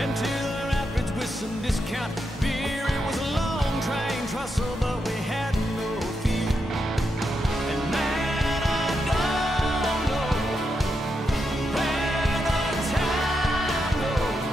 and the rapids with some discount beer. It was a long train trestle, but we had no fear. And man, I don't know where the time goes,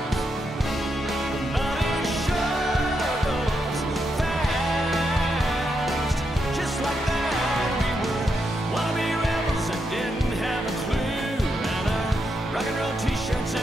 but it sure goes fast. Just like that, we were wannabe rebels that didn't have a clue. And our rock and roll t-shirts.